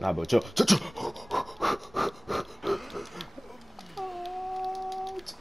Nah, bro, chill, chill, chill.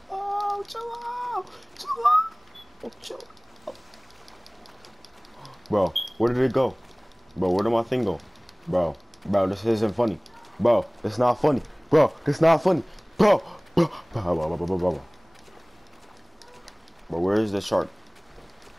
Oh, chill out, chill out, chill out. Bro, where did it go? Bro, where did my thing go? Bro, bro, this isn't funny. Bro, it's not funny. Bro, it's not funny. Bro, bro, bro, bro, bro, bro, bro, bro. Bro, where is the shark?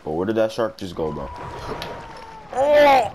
Bro, where did that shark just go, bro? Oh!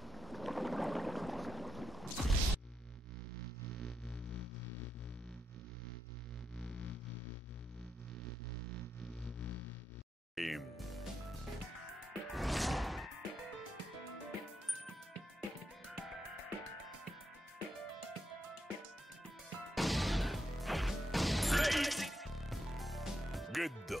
ゲッだ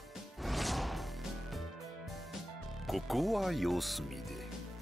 ここは様子見で。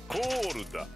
コールだ。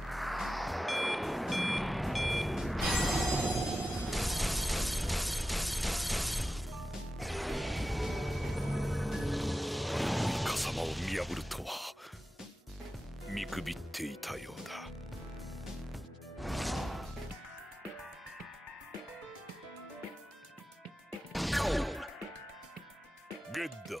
グッド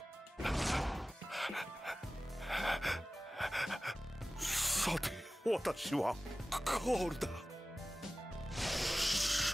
さて私はコールだ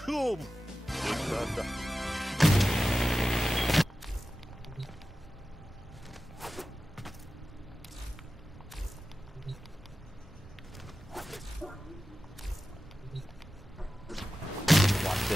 勝負なんだ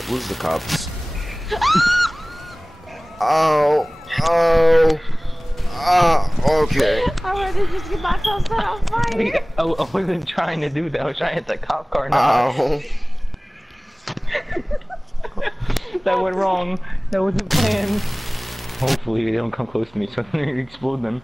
Who's the cops? oh, oh, I just get myself set on fire. I, oh, I wasn't trying to do that. I was trying to hit the cop car. Now. Oh. That went wrong. That wasn't planned. Hopefully they don't come close to me so I can explode them.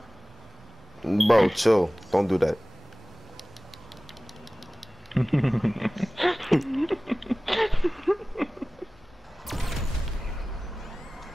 Bro, chill. Don't do that.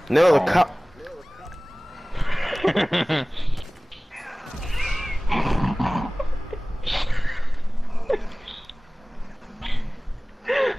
no, the Oh. cop.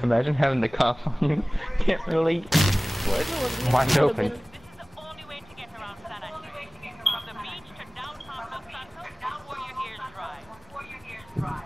Imagine having the cops on you. Can't relate. Wide open. This is the only way to get around Santa Street. From the beach to downtown Los Santos, now Warrior Gears Drive.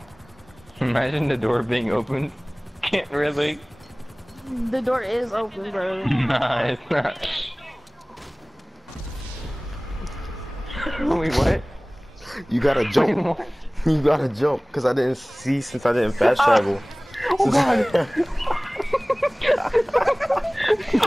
Imagine the door being open. Can't really. The door is open, bro. Nah, it's not. Wait, what? You gotta Wait, jump. what? You gotta jump, cause I didn't see since I didn't fast ah! travel. Oh god!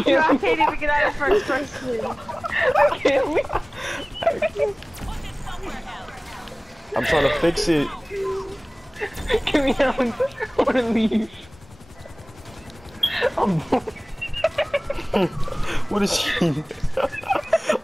Yo, I can't even get out of first person. I Can't we? Put it somewhere. I'm trying to fix it. Get me out! I wanna leave. I'm What is she?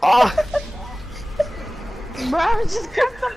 ah! Bro, I just got the.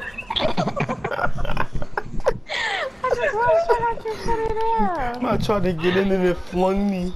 I just watched what I just put it in. I tried to get in and it flung me.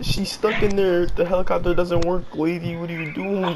She's stuck in there. The helicopter doesn't work, lady. What are you doing?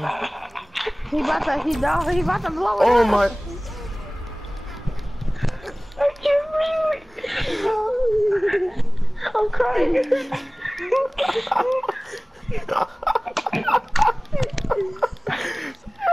He about to, he, no, he about to blow it Oh up. my. I can't breathe. I'm crying.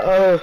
Uh,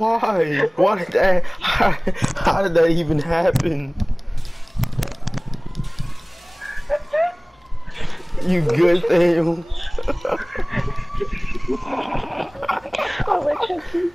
why? Why did that? How, how did that even happen? You good, you see.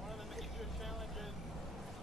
One of the major challenges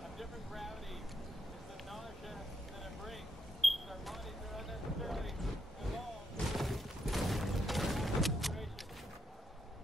of different gravity is the nausea that it brings. Our bodies are unnecessarily involved in concentration.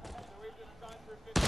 So we've just gone through 50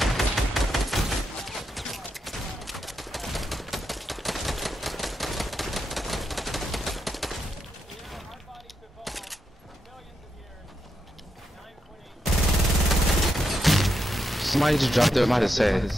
Somebody just dropped their might have said.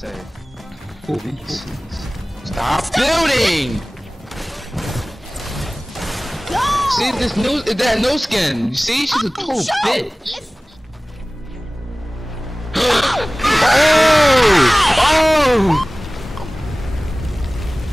Stop building! See this new that no skin. You see, she's a total bitch. Oh!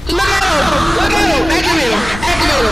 Look at him! Look at him! Activate him! Activate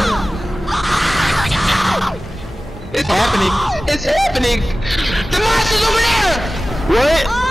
him! It's happening! It's happening! The monster's over there! What?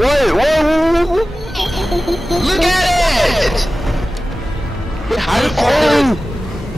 What? What? Look at it! How the Oh!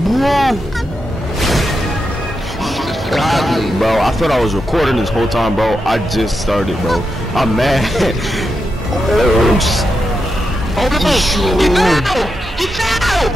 Bro! Godly. Bro, I thought I was recording this whole time, bro. I just started, bro. I'm mad. oh, s- Oh no! Get out! Get out!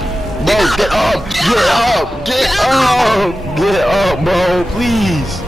bro, get up! Get up! Get up! Get up, bro, please.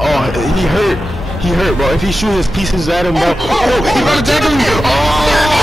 Oh, he hurt. He hurt, bro. If he shoot his pieces at him, bro. Oh, oh, oh he about to tackle me! Oh. oh!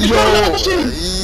Yo!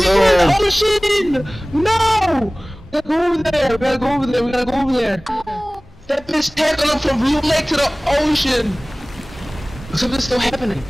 Yo! Ocean! No! We gotta go over there. We gotta go over there. We gotta go over there. That bitch tackled him from Blue Lake to the ocean. Something's still happening.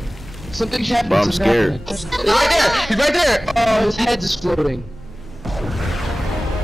Something's happening. Bro, I'm scared. He's right there. He's right there. Oh, his head's exploding.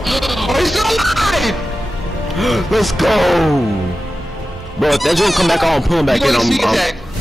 Oh, he's still alive! Let's go! Bro, if that joint come back on, pull him back in. I'm, I'm,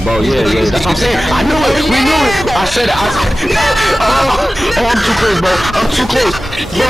bro, yeah, yeah, that's what I'm saying. I knew it. We knew it. I said it. I said it. Oh, oh, I'm too close, bro. I'm too close. Bro,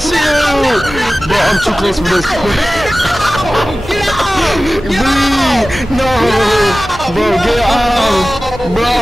chill. Bro, I'm too close for this. No. Bro, get out. Bro.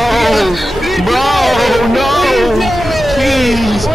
Bro, no. Please.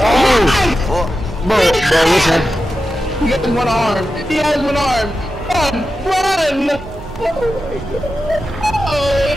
Oh. Bro, bro, listen. He has one arm. He has one arm. Run! Run! Oh,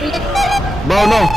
Bro, no.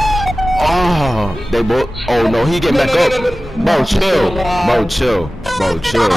Oh, they both. Oh no, he get No, back no, up. no, no, no. Bro, chill. Bro, chill. Bro, chill.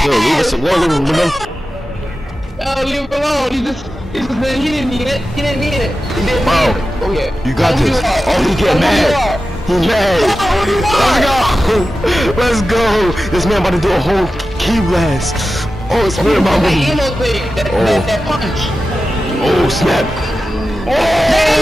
Chill. Leave us alone. Leave him alone. Oh, leave him alone. He just, he just, he didn't need it. He didn't need it. He didn't Bro, need it. Oh yeah. You got this. Oh, he Tell getting me you mad. He mad. Let's go. Let's go. This man about to do a whole key blast. Oh, it's weird about That me. thing. That, Oh. that, that punch. Oh, snap. Oh,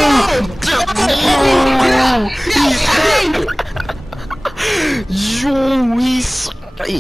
Yo, he's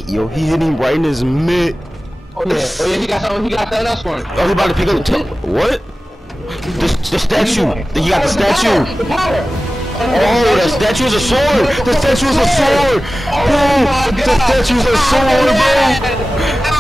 yo, he hit him right in his mid. Oh yeah. Oh yeah. He got something. He got something else for him. Oh, he about to pick up the what? The, the statue. He got the oh, statue. The power. Oh, that statue is a sword. The statue is a sword. Oh, bro, the statue is a sword, bro. Oh,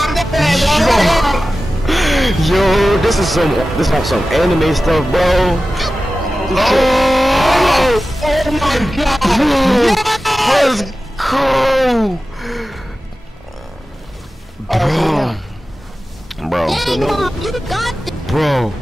Yo, this is some this is some anime stuff, bro. Oh, Oh my god. let's go, bro. Bro, bro.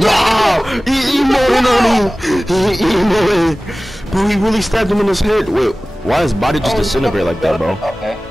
Wow, he emoted on him. He he emoted. Bro, he really stabbed him in his head. Wait, why his body just oh, disintegrate like that, bro? Okay.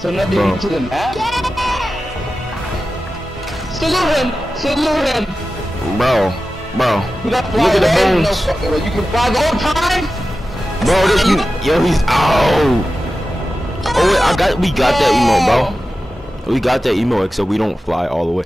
So nothing Bro. to the map. Salute him. Salute him. Bro, bro. You got fly Look at the? No bones. fucking way. You can fly the whole time. Bro, this you, yo, he's ow. Oh wait, I got, we got that emo, bro. We got that emo, except we don't fly all the way.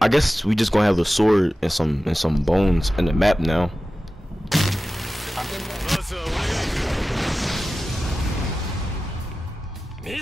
I guess we just gonna have the sword and some and some bones and the map now.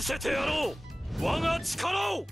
せてやろう我が力を。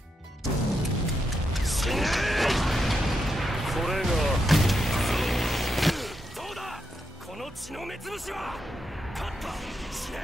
死ねこれがどうだこの血の目つぶしは勝った。死ね。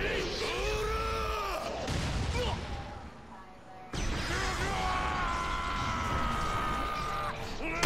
うらうわ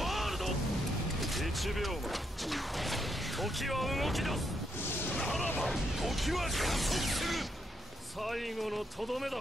ワール。ド1秒時は動き出す。ならば時は加速する。最後のとどめだ。